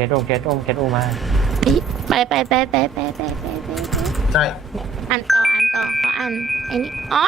เคสอุ้มเคสอุ้มเคสอุ้มมาไปไปไปไปไปไปไปไปใช่อ่านต่ออ่านต่อขออ่านไอ้นี่อ๋อ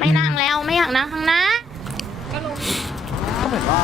ไม่นั่งแล้วไม่อยากนั่งข้างหน้าก็เหมือนว่า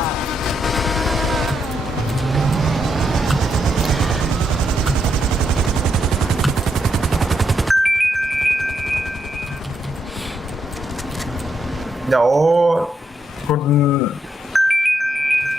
เดี๋ยวคุณ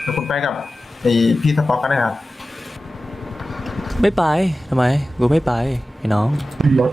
เดี๋ยวคุณไปกับ ไอพี่สป็อกกันนะครับไม่ไปทำไม กูไม่ไปไอ้น้อง รถ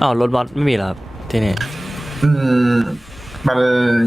อ้าวรถบัสไม่มีเหรอครับที่นี่ อืมมัน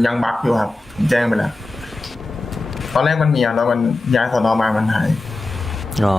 ยังบั๊กอยู่ครับผมแจ้งไปแล้วตอนแรกมันมีอะแล้วมันย้ายสอนอมามันหายอ๋อ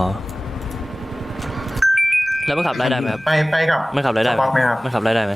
แล้วมันขับไล่ได้ไหมครับ ไปไปกับมันขับไล่ได้สป็อกไหมครับมันขับไล่ได้ไหม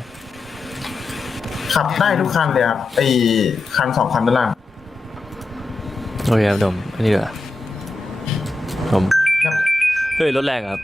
ขับได้ทุกคันเลยครับไอคันสองคันด้านล่างโอเคครับผมอันนี้เดี๋ยวาผมครับเฮ้ยรถแรงอะครับ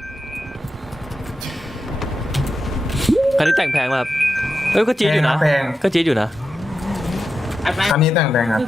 คันนี้แต่งแพงมากครับเอ้ยก็จี๊ดอยู่นะแพงก็จี๊ดอยู่นะคันนี้แต่งแพงครับ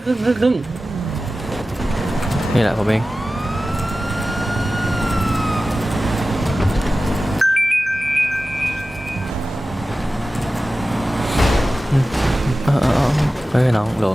นี่แหละผมเอง เออเฮ้ยน้องโหล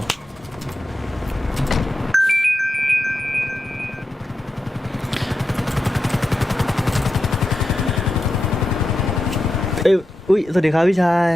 เอ้ยอุ้ยสวัสดีครับพี่ชาย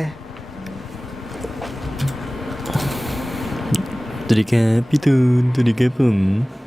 สวัสดีครับพี่ตูนสวัสดีครับผม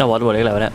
น่าวอดวอดเล็กอะไรวะเนี่ย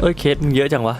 เอ้ยเคสมึงเยอะจังวะ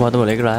วอดตำรวเล็กไร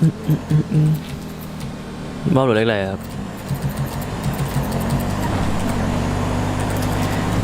บตำรวจเล็กไรครับ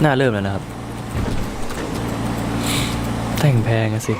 น่าเริ่มแล้วนะครับ แต่งแพงอะสิ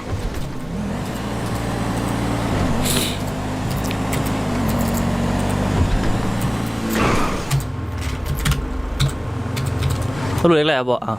ตำรวจเล็กแหละบอกอ้าว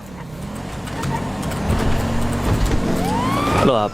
ฮัลโหลบ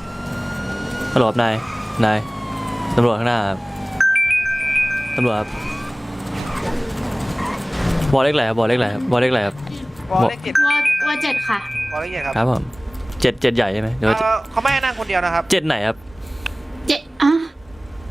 หลบนาย นาย ตำรวจข้างหน้าครับตำรวจครับบอลเล็กแหละครับบอลเล็กแหละครับบอลเล็กแหละครับ วอลเลขเจ็ดวอวอเจ็ดค่ะ วอลเลขเจ็ดครับครับผมเจ็ดเจ็ดใหญ่ใช่ไหมหรือว่าเอ่อเขาไม่ให้นั่งคนเดียวนะครับเจ็ดไหนครับเจ็ดอะ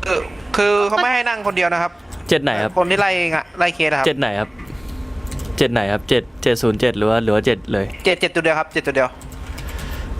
เออคือเขาไม่ให้นั่งคนเดียวนะครับเจ็ดไหนครับคนที่ไล่งะไล่เคสอะครับเจ็ดไหนครับเจ็ดไหนครับเจ็ดเจ็ดศูนย์เจ็ดหรือว่าหรือว่าเจ็ดเลยเจ็ดเจ็ดตัวเดียวครับเจ็ดตัวเดียว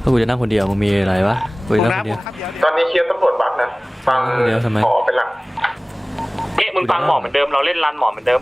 ถ้ากูจะนั่งคนเดียวมึงมีอะไรวะกูผจะมนั่งนะคนผเดียวมครับเดี๋ยวตเดี๋อยนนี้เคสตำรวจบั๊กนะ ฟังเดี๋ยวทำไม ขอเป็นหลักเอ๊ะมึงฟังหมอเหมือนเดิมเราเล่นรันหมอเหมือนเดิม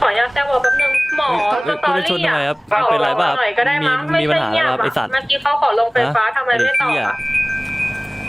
ขออนุญาตแจ้งวอลแป๊บนึงหมอเอ้ยสตอกูจะชนรี่ทำไมอะครับเป็นไรบ้างหน่อยก็ได้มั้งมีมีปัญหาไใช่แล้วครับไอเงียบสัตว์เมื่อกี้เขาขอลงไฟฟ้าทำไมไม่ตอบเด็กเหี้ยอะ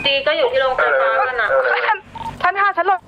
ตีก็อยู่ที่โรงไฟฟ้ากันอะ เออเออเออท่านห้าฉันลง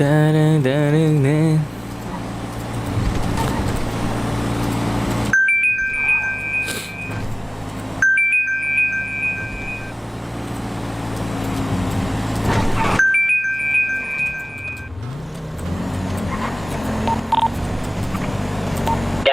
ดาดาดาดาดาเลี้ยง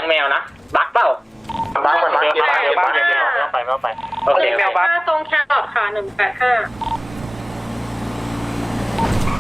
แมวนะ บักเปล่าบ้านมันบ้านเดียวบ้านเดียวบ้านเดียวไปไม่ไป โอเคแมวบ้าตรงแครอทค่ะหนึ่งแปดห้า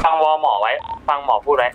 ฟังวอหมอไว้ ฟังหมอพูดไว้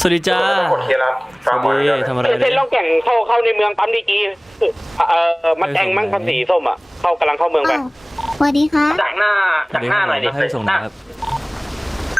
สวัสดีจ้า กดเคลียร์แล้วสวัสดีทำอะไรเส้เนี่นยล่องแก่งเข้าเข้าในเมืองปั๊มดีจีเอ่อมัดแดงมั่งพันสีส้มอะ เข้ากำลังเข้าเมืองไปอ้าวสวัสดีค่ะดักหน้าสวัสดีครับให้ส่งนะครับ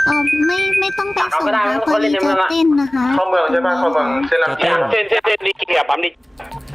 เออไม่ไม่ต้องไปส่งเอาไม่ได้ค่ะเขาพอเล่ดีนในเมืจะองอะเต้นนะคะเข้าเมืองใช่ป่ะเข้าเมืองเส้นลำจะเกียเต้ร์นเส้นเส้นเส้นดีจีกับปั๊มดี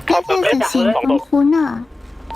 ไม่ใช่เสียงเสียงคุ้นๆอะ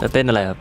จะเต้นอะไรครับ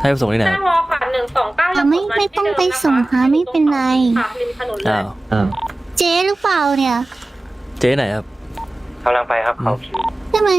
ให้ไปส่งที่ไหนหคน้ารับวอค่ะห นึ่งสองเก้าอะไม่ไม่ต้องไปส่งค่ะไม่เป็นไรค่ะริมถนนเลยอ้าวอ้าวเจ๊หรือเปล่าเนี่ยเจ๊ไหนครับกำลังไปครับเขาใช่ไหม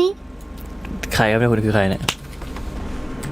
ใครครับเนี่ยคุณคือใครเนี่ย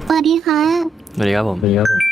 สวัสดีค่ะสวัสดีครับผมสวัสดีครับผม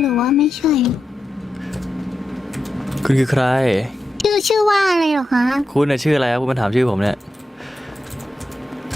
หรือว่าไม่ใช่ คุณคือใคร ชื่อชื่อว่าอะไรเหรอคะคุณน่ะชื่ออะไรครับคุณมาถามชื่อผมเนี่ย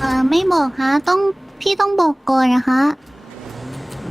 เออไม่บอกคะต้องพี่ต้องบอกก่อนนะคะ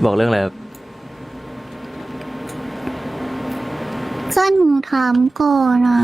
บอกเรื่องอะไรครับ ก็หนูถามก่อนอะ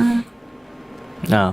อ้าว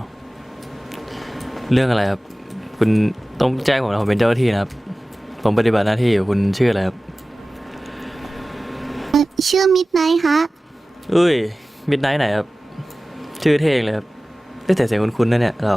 เรื่องอะไรครับ คุณต้องแจ้งผมนะผมเป็นเจ้าหน้าที่นะครับ ผมปฏิบัติหน้าที่อยู่คุณชื่ออะไรครับเอ่อชื่อมิดไนท์คะอุ้ยมิดไนท์ไหนครับ ชื่อเท่งเลยครับได้แต่เสียงคุ้นๆนะเนี่ยเรา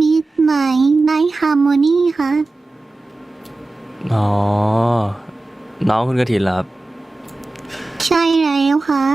มิดไนท์ไนท์ฮาร์โมนีค่ะอ๋อน้องคุณกระถินเหรอครับใช่ แล้วค่ะ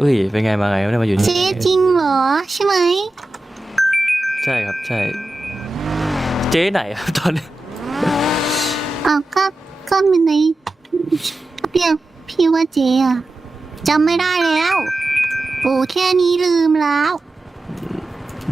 อุ้ยเป็นไงมาไงไม่ได้มาอยู่นี่เจ๊จริงเหรอใช่ไหมใช่ครับใช่ เจ๊ไหนครับตอนนี้อ้าวก็ก็มิดไนท์เรียกพี่ว่าเจ๊อะจำไม่ได้แล้วโอ้แค่นี้ลืมแล้ว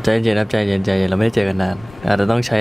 ใจเย็นครับใจเย็นใจเย็นเราไม่ได้เจอกันนานอาจจะต้องใช้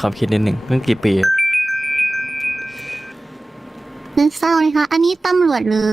ความคิดนิดหนึ่งเพิ่งกี่ปีครับ นึกเศร้าเลยค่ะ อันนี้ตำรวจหรือ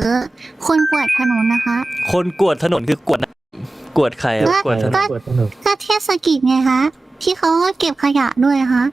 คนกวาดถนนนะคะ คนกวดถนนคือกวดนะกวดใครครับกวดถนน ก็ก็เทศกิจไงคะ ที่เขาก็เก็บขยะด้วยคะ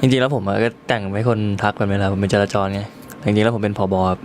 จริงๆแล้วผมอะก็แต่งให้คนทักกันเวลาผมเป็นจราจรไงแต่จริงๆแล้วผมเป็นผบครับ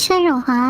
ใช่เหรอคะ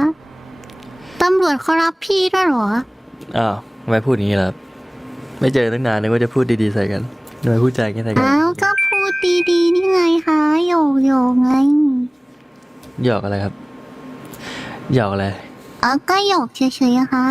ตำรวจเขารับพี่ด้วยเหรอ อ้าวทำไมพูดอย่างนี้ล่ะครับไม่เจอตั้งนานนึกว่าจะพูดดีๆใส่กันทำไมพูดจาอย่างนี้ใส่กันอ้าวก็พู ดดีๆนี่ไงคะโยกโยกไงหยอกอะไรครับหยอกอะไรอ๋อก็โยกเฉยๆอะคะ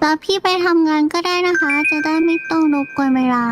แล้วพี่ไปทำงานก็ได้นะคะ จะได้ไม่ต้องรบกวนเวลา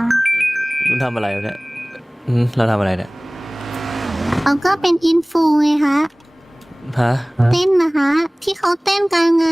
คุณทำอะไรวะเนี่ยอืมเราทำอะไรเนี่ยเอาก็เป็นอินฟูไงคะฮะเต้นนะคะ ที่เขาเต้นกันไง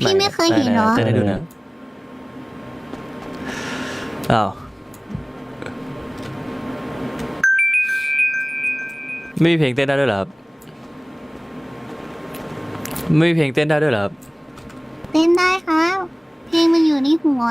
พี่ไม่เคยเห็นเหรอเต้นให้ดูหนะอ้าว ไม่มีเพลงเต้นได้ด้วยเหรอครับไม่มีเพลงเต้นได้ด้วยเหรอครับเต้นได้ครับ เพลงมันอยู่ในหัว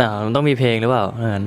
อ้าวมันต้องมีเพลงหรือเปล่าถ้างั้น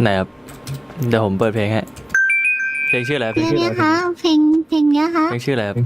ไหนครับเดี๋ยวผมเปิดเพลงให้เพลงชื่ออะไรครับเพลงชื่อเนี้อะยไรคะเพลงเพลงเนี้ยคะเพลงชื่ออะไรครับ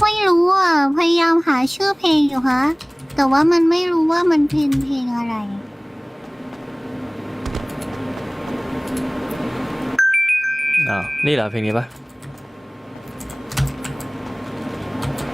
ไม่รู้อะ พยายามหาชื่อเพลงอยู่คะ แต่ว่ามันไม่รู้ว่ามันเป็นเพลงอะไร อ้าวนี่เหรอเพลงนี้ปะ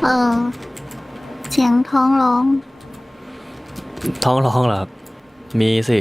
เออ เสียงท้องร้อง ท้องร้องเหรอครับ มีสิ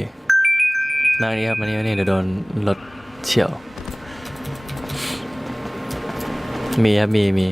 นางนี้ครับมานี่มานี่เดี๋ยวโดนรถเฉียว มีครับมีมี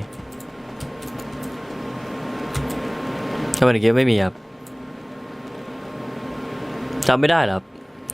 ถ้าวันนี้ไม่มีครับจำไม่ได้เหรอครับ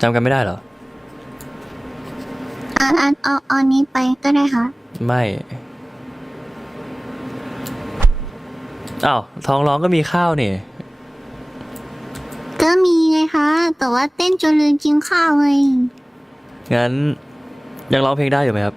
จำกันไม่ได้เหรออะอันเอาเอาอันนี้ไปก็ได้ค่ะ ไม่ อ้าวท้องร้องก็มีข้าวนี่ ก็มีไงคะ แต่ว่าเต้นจนลืมกินข้าวไงงั้น ยังร้องเพลงได้อยู่ไหมครับ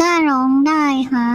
ก็ร้องได้ค่ะ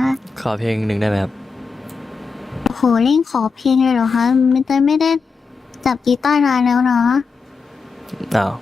ขอเพลงหนึ่งได้ไหมครับโอ้โห เล่นขอเพลงเลยเหรอคะไม่ได้ไม่ได้จับกีตาร์นานแล้วเนาะอ้าว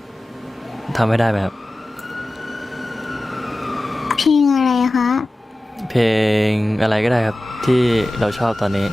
ทำให้ได้ไหมครับ เพลงอะไรคะเพลงอะไรก็ได้ครับ ที่เราชอบตอนนี้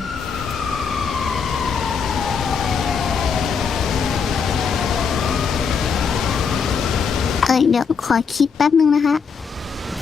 เออเดี๋ยวขอคิดแป๊บนึงนะคะ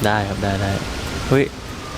ได้ครับได้ได้เฮ้ย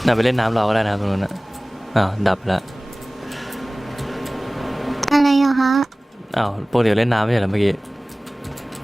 น่าไปเล่นน้ำเราก็ได้นะครับตรงนู้นนะอ้าวดับไปละ อะไรอะคะอ้าวปกติเล่นน้ำไม่ใช่เหรอเมื่อกี้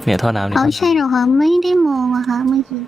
เนี่ยท่อน้ำนี่เอาใช่เหรอคะไม่ได้มองอะคะเมื่อกี้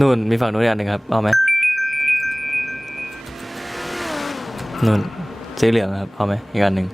นู่นมีฝั่งนู้นอีกอันหนึ่งครับ เอาไหมนู่นสีเหลืองครับ เอาไหมอีกอันหนึ่ง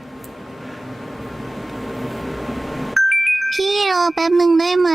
พี่รอแป๊บหนึ่งได้ไหม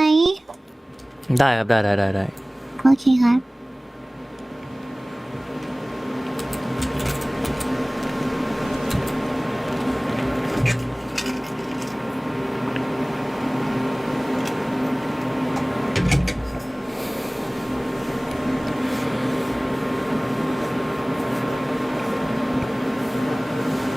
ได้ครับ ได้ได้ได้ได้โอเคครับ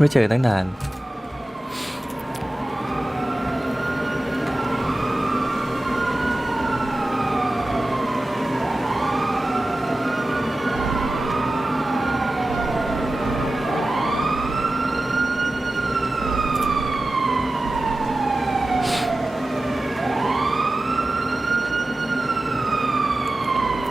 ไม่เจอตั้งนาน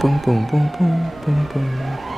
ปุ้งปุ้งปุ้งปุ้งปุ้งปุ้ง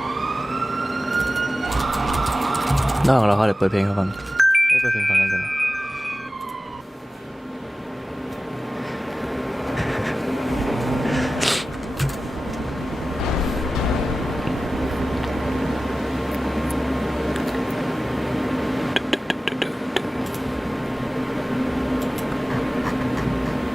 ระหว่างเราเขาเดี๋ยวเปิดเพลงเขาฟังเอ้ยเปิดเพลงฟังกันกันนะ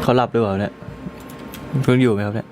เขาหลับหรือเปล่าเนี่ยเพิ่งอยู่ไหมครับเนี่ย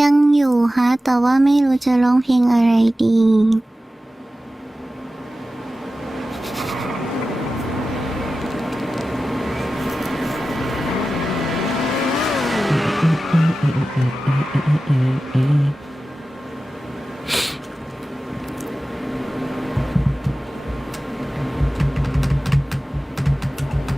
ยังอยู่ฮะ แต่ว่าไม่รู้จะร้องเพลงอะไรดี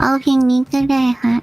เอาเพลงนี้ก็ได้ฮะ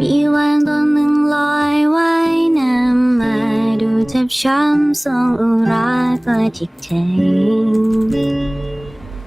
มีวันตัวหนึ่งลอยว่ายน้ำมาดูเจ็บช้ำทรงอุราก็จิกใจ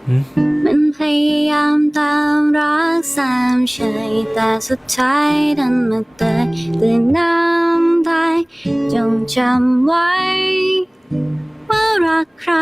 หืมมันพยายามตามรักสามเฉยแต่สุดท้ายดันมาเตยตื่นน้ำตายจงจำไว้ว่ารัก ใคร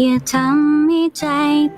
อย่าทำให้ใจ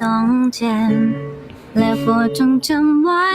ต้องเจ็บและโปรดจงจำไว้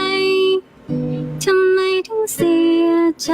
ทำไมถึงเสียใจ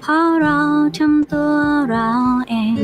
เพราะเราทำตัวเราเอง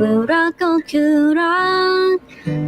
ว่ารักก็คือรัก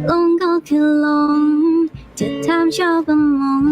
ลงก็คือลง จะถามชาวประมง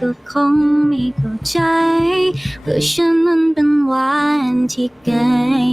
ก็คงไม่เข้าใจว่าะฉันนั้นเป็นหวานที่เกย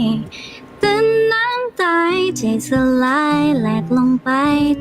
ตายใจสลายแหลกลงไป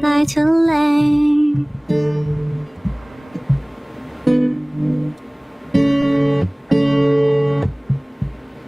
ใต้ทะเล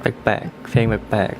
แปลกๆ เพลงแปลก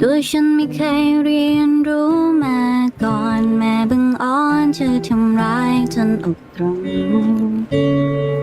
ตัวฉันไม่เคยเรียนรู้มาก่อนแม่บังอ่อนจะทำร้ายจนอกตรง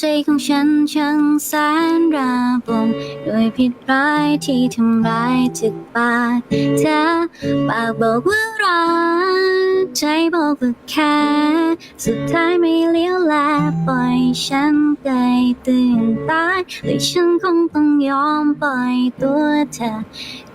ใจของฉันช่างแสนระบมด้วยพิษร้ายที่ทำร้ายถึกปากเธอปากบอกว่ารักใจบอกว่าแค่สุดท้ายไม่เลี้ยวแลปล่อยฉันไกลตื่นตายเลยฉันคงต้องยอมปล่อยตัวเธอ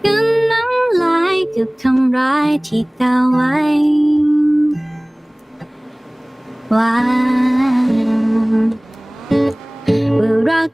กันน้ำลายกับคำร้ายที่กล่าวไว้ว่า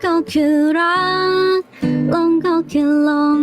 ก็คือรักลงก็คือลง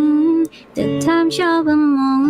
แต่ถามชาวประมง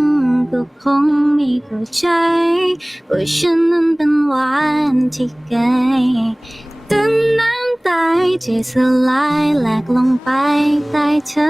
ก็คงไม่เข้าใจว่าฉันนั้นเป็นหวานที่ไกลแต่น้ำตายที่สลายแหลกลงไปใต้เธอ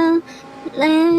เล่น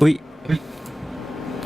อุ้ย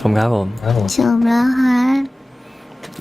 ผมครับผม จบแล้วฮะ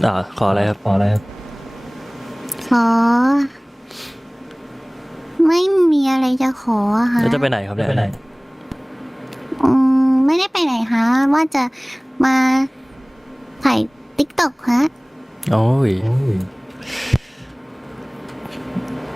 อ่าขออะไรครับ ขออะไรครับ ขอ ไม่มีอะไรจะขออะฮะแล้วจะไปไหนครับเนี่ยไปไหน อืมไม่ได้ไปไหนฮะว่าจะมาถ่ายติ๊กต็อกฮะ โอ้ย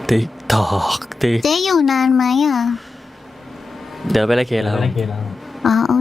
ติ๊กตอกติ๊กเจ๊อยู่นานไหมอะ เดี๋ยวไปไล่เคสแล้วอ๋อโอ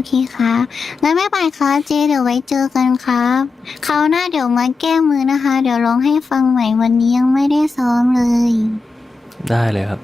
เคครับงั้นไม่ไปครับเจ๊เดี๋ยวไว้เจอกันครับคราวหน้าเดี๋ยวมาแก้มือนะคะ เดี๋ยวร้องให้ฟังใหม่วันนี้ยังไม่ได้ซ้อมเลย ได้เลยครับ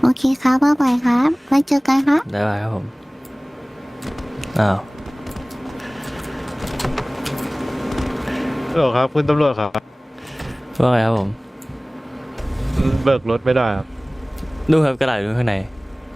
โอเคครับบ๊ายบายครับไว้เจอกันครับได้ไหมครับผม อ้าวฮัลโหลครับ คุณตำรวจครับ ว่าไงครับผม เบิกรถไม่ได้ครับนู่นครับกระดาษอยู่ข้างใน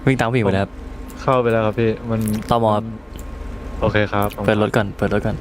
วิ่งตามผู้หญิงไปแล้วครับ เข้าไปแล้วครับพี่ มัน ตมครับ โอเคครับเปิดรถก่อน เปิดรถก่อน